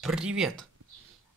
Привет!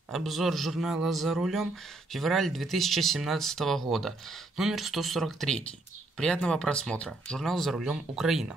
Обзор журнала «За рулем» февраль 2017 года, номер 143. Приятного просмотра. Журнал «За рулем Украина».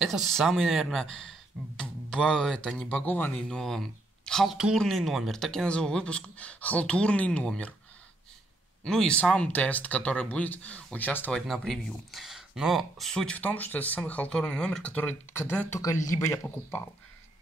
Это самый, наверное, это не багованный, но халтурный номер. Так я назову выпуск «Халтурный номер». Ну и сам тест, который будет участвовать на превью. Но суть в том, что это самый халтурный номер, который когда только либо я покупал.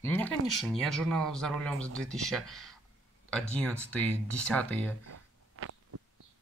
У меня, конечно, нет журналов за рулем за 2011, 10,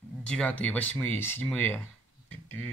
9, 8, 7,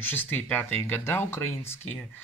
6, 5 года украинские.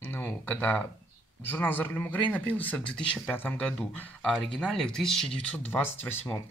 Ну, когда журнал «За рулем Украины» появился в 2005 году, а оригинальный в 1928.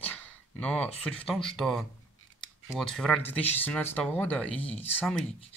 Но суть в том, что вот февраль 2017 года и самый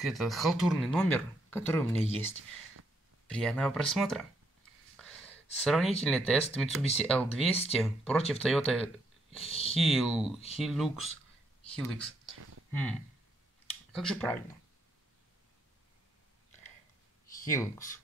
это халтурный номер, который у меня есть. Приятного просмотра. Сравнительный тест Mitsubishi L200 против Toyota Hil, Hilux. Hilux. Хм. Как же правильно? Hilux.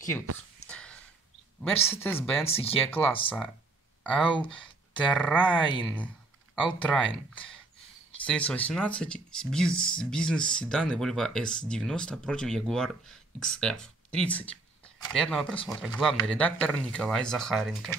Hilux. Mercedes-Benz E-класса. All-Terrain. All-Terrain. Стоит 18 бизнес-седан и Volvo S90 против Jaguar XF. 30. Приятного просмотра. Главный редактор Николай Захаренков.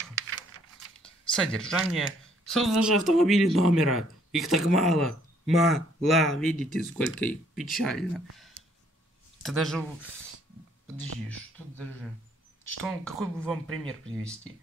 Содержание. Создажи автомобили номера. Их так мало. Мало. Видите, сколько их. Печально. Это даже... Подожди, что даже... Что, какой бы вам пример привести?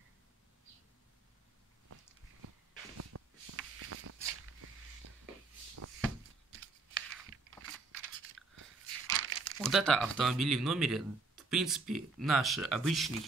Вот это автомобили в номере принципе, наш обычный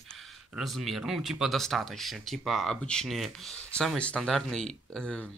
размер. Ну, типа, достаточно. Типа, обычные, самый стандартный э,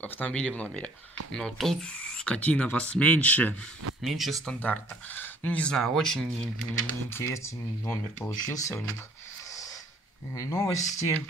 автомобили в номере. Но тут скотина вас меньше, меньше стандарта. Ну, не знаю, очень неинтересный номер получился у них. Новости.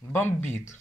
Бомбит.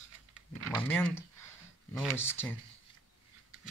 Момент. Новости.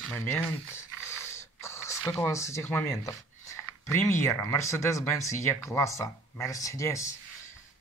Момент. Сколько у вас этих моментов? Премьера Mercedes-Benz E-класса. Mercedes.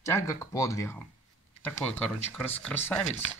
Тяга к подвигам. Такой, короче, крас красавец.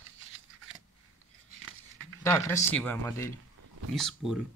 Да, красивая модель. Не спорю.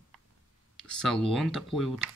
Салон такой вот.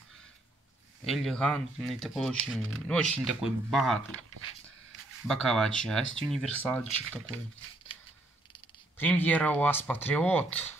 Элегантный, такой очень, очень такой богатый. Боковая часть, универсальчик такой. Премьера у вас Патриот.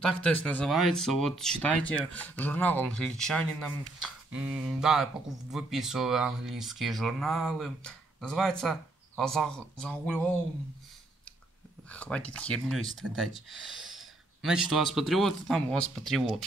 Так тест называется. Вот читайте журнал англичанином. Да, выписываю английские журналы. Называется за, за Хватит херней страдать. Значит, у вас патриот, там у вас патриот.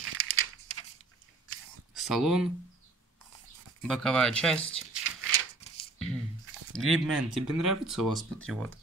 Салон. Боковая часть. Глибмен, тебе нравится у вас патриот?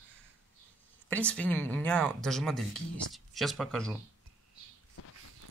В принципе, у меня даже модельки есть. Сейчас покажу.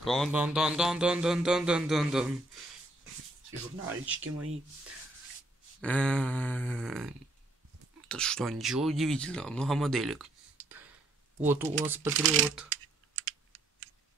Дон дон дон дон дон дон дон дон дон дон Журнальчики мои. Это что, ничего удивительного, много моделек. Вот у вас Патриот.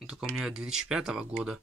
Только у меня 2005 года.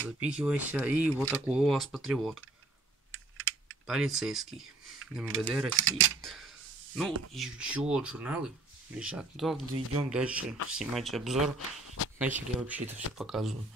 Запихивайся. И вот такой у вас Патриот. Полицейский. МВД России. Ну, еще вот журналы лежат. Ну, идем дальше снимать обзор. Нахер я вообще это все показываю.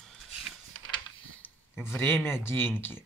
Время, деньги.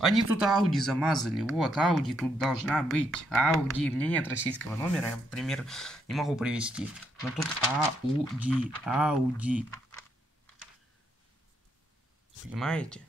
Они тут Ауди замазали. Вот, Ауди тут должна быть. Ауди. Мне нет российского номера. Я, например, не могу привести. Но тут Ауди. Ауди. Понимаете?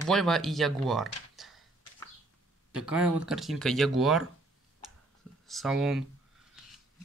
Volvo и Ягуар. Такая вот картинка. Ягуар салон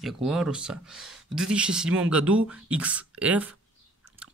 Ягуаруса. В 2007 году XF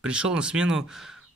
пришел на смену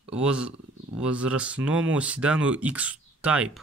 воз... возрастному седану X-Type.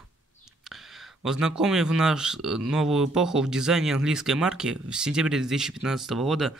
Ознакомив наш новую эпоху в дизайне английской марки, в сентябре 2015 года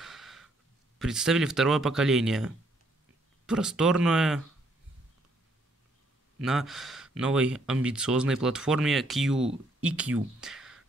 представили второе поколение. Просторное на новой амбициозной платформе Q и Q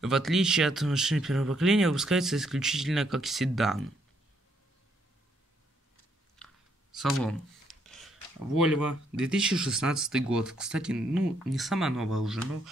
в отличие от машин первого поколения, выпускается исключительно как седан. Салон. Volvo, 2016 год. Кстати, ну, не самая новая уже, но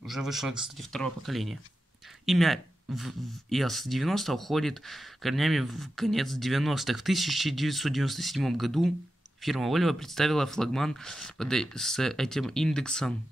уже вышло, кстати, второе поколение. Имя в, в ИАС-90 уходит корнями в конец 90-х. В 1997 году фирма Volvo представила флагман с этим индексом.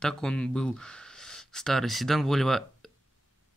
Так он был старый седан Volvo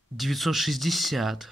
960.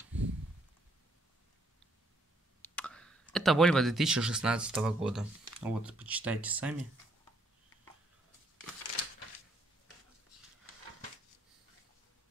Это Volvo 2016 года. Вот, почитайте сами.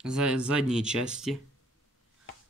За задние части.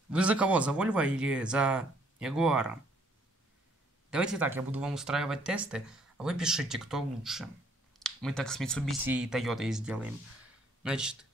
Вы за кого? За Volvo или за Jaguar? Давайте так, я буду вам устраивать тесты, а вы пишите, кто лучше. Мы так с Mitsubishi и Toyota и сделаем. Значит,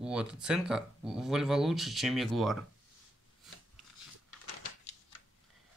вот, оценка Volvo лучше, чем Jaguar.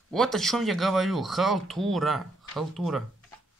Вот о чем я говорю. Халтура. Халтура.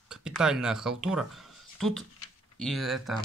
Капитальная халтура. Тут и это...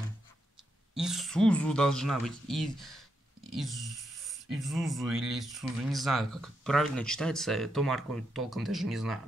И Сузу должна быть. И... Из... Изузу или Сузу. Не знаю, как правильно читается. Эту марку толком даже не знаю.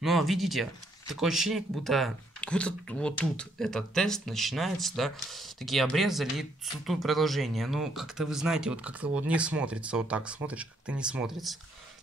Но, видите, такое ощущение, как будто как будто вот тут этот тест начинается, да, такие обрезали, и тут продолжение. Ну, как-то вы знаете, вот как-то вот не смотрится вот так, смотришь, как-то не смотрится.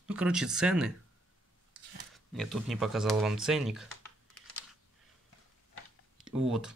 Ну, короче, цены. Я тут не показал вам ценник. Вот.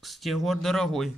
Кстати, гор дорогой.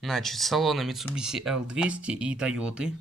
Значит, салона Mitsubishi L200 и Toyota.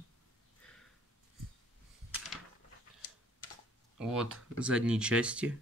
Вот, задние части.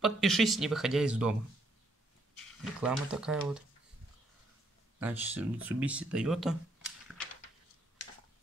Подпишись, не выходя из дома. Реклама такая вот. Значит, Mitsubishi Toyota.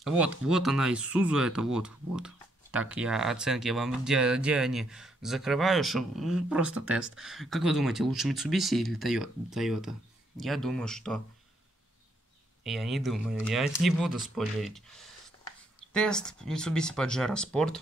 Вот, вот она из Сузу, это вот, вот. Так, я оценки вам, где, где они закрываю, что ну, просто тест. Как вы думаете, лучше Mitsubishi или Toyota? Я думаю, что... Я не думаю, я не буду спойлерить. Тест Mitsubishi Pajero Sport.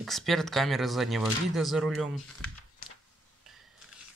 Эксперт камеры заднего вида за рулем.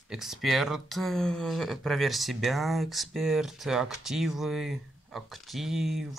Эксперт, э, проверь себя, эксперт, активы, актив,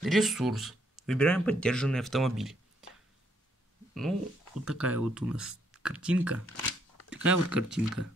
ресурс. Выбираем поддержанный автомобиль. Ну, вот такая вот у нас картинка. Такая вот картинка.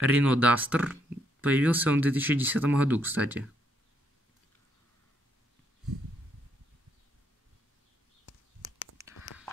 Рено Дастер. Появился он в 2010 году, кстати.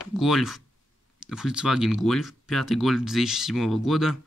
Гольф Volkswagen Golf, пятый Golf 2007 года.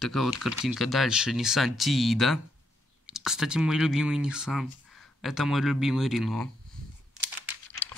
Такая вот картинка. Дальше Nissan Tiida. Кстати, мой любимый Nissan. Это мой любимый Renault.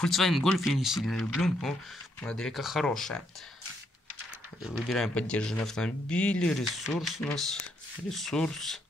Volkswagen Golf я не сильно люблю, но моделька хорошая. Выбираем поддержанный автомобиль. Ресурс у нас. Ресурс.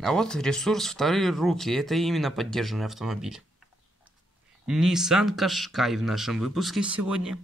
А вот ресурс вторые руки. Это именно поддержанный автомобиль. Nissan Qashqai в нашем выпуске сегодня.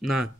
На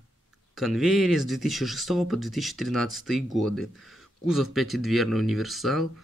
конвейере с 2006 по 2013 годы. Кузов пятидверный универсал.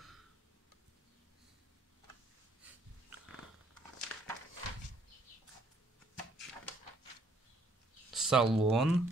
Салон.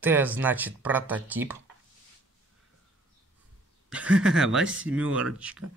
Т значит прототип. Восьмерочка.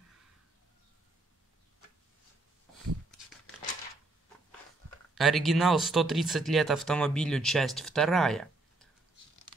Оригинал 130 лет автомобилю, часть вторая.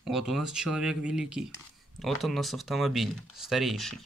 Вот у нас человек великий. Вот у нас автомобиль, старейший.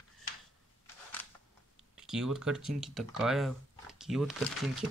Такие вот картинки, такая, такие вот картинки.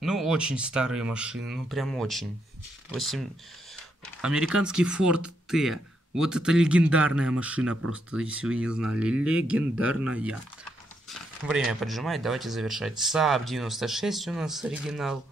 Ну, очень старые машины, ну прям очень. 8... Американский Ford T. Вот это легендарная машина просто, если вы не знали. Легендарная. Время поджимает, давайте завершать. Saab 96 у нас оригинал.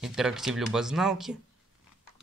Интерактив любозналки.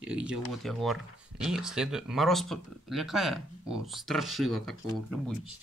Где вот Ягуар. И следует... Мороз лякая? О, страшила такого, любуйтесь.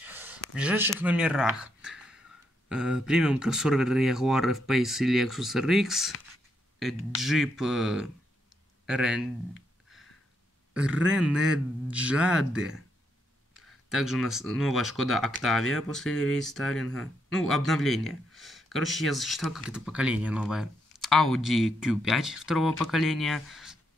В ближайших номерах. Э, премиум кроссовер Jaguar F-Pace и Lexus RX. Джип э, Рен... Ренеджаде. Также у нас новая Шкода Октавия после рейстайлинга. Ну, обновление. Короче, я зачитал, как это поколение новое. Audi Q5 второго поколения.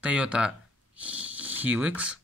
Toyota Hilux.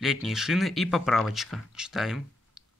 Летние шины и поправочка. Читаем.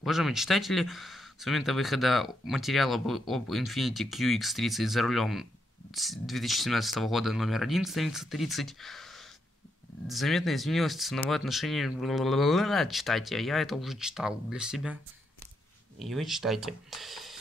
Уважаемые читатели, с момента выхода материала об, об Infiniti QX30 за рулем 2017 года номер 1 страница 30 заметно изменилось ценовое отношение. Читайте, а я это уже читал для себя. И вы читайте.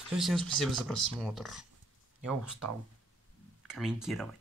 Все, всем спасибо за просмотр. Я устал комментировать.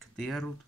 Коты орут.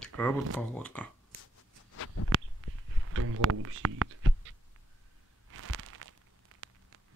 Такая вот погодка. Там голубь сидит.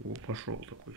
О, пошел такой.